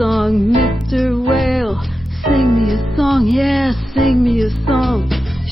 song, Mr. Whale. Sing me a song, yeah, sing me a song.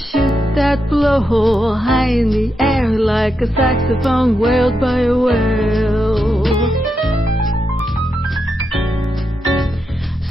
Shoot that blowhole high in the air like a saxophone wailed by a whale.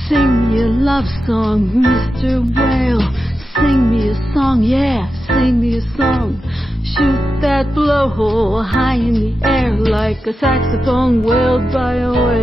Sing me a love song, Mr. Whale. Sing me a song, yeah, sing me a song. Shoot that blowhole high in the air like a saxophone wailed by a whale.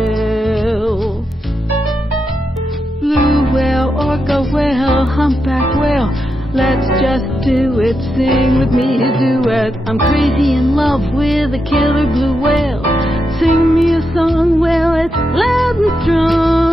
Just do it, sing with me a duet. I'm crazy in love with a killer blue whale. Sing me a song, well, it's loud and strong.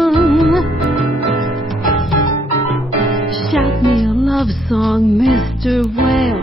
Shout me a love song, Mr. Whale.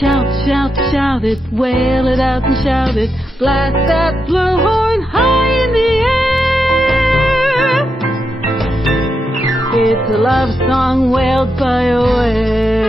Shout, shout, shout it, wail it out and shout it. Blast that blue horn high in the air. It's a love song wailed by a whale.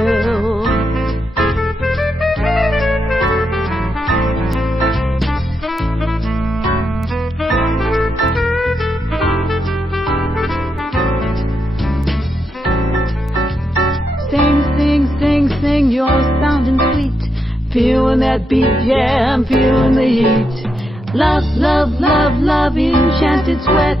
Sing, you're sounding sweet. Feeling that beat, yeah, I'm feeling the heat. Love, love, love, love, enchanted sweat.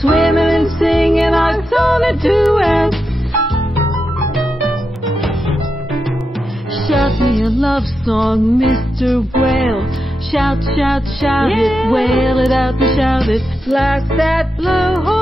Swimming and singing our sonnet duet. Shout me a love song, Mr. Whale. Shout, shout, shout it, wail it out and shout it. Blast that blue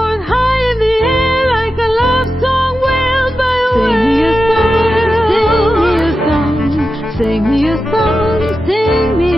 Holy, sing me.